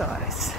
Старис.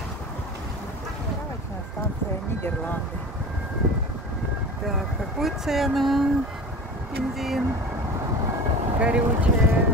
Заправочная станция Нидерланды. Так, какую цену? Бензин. Горючее.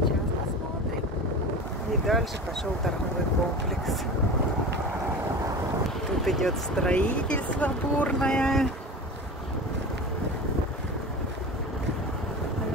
Сейчас посмотрим. И дальше пошел торговый комплекс. Тут идет строительство бурное.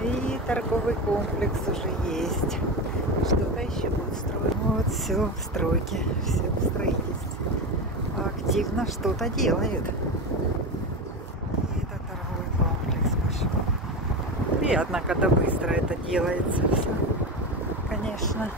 И торговый комплекс уже есть. Что-то еще будет строить. Вот все в стройке, все в строительстве. Активно что-то делают. И это торговый комплекс пошел. Приятно, когда быстро это делается все. Конечно.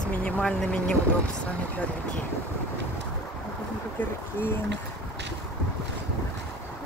С минимальными неудобствами для людей. Burger King.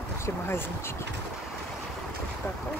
Это все магазинчики. Такой.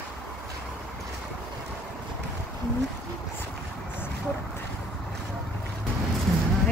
И спорт.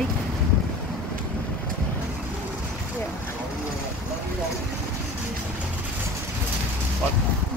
Nike.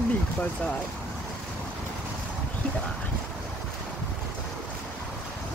Big Bazar.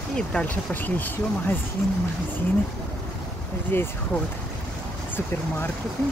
И дальше пошли еще магазины, магазины. Здесь вход в супермаркеты.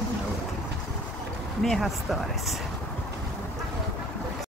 Вот. Мега Старис.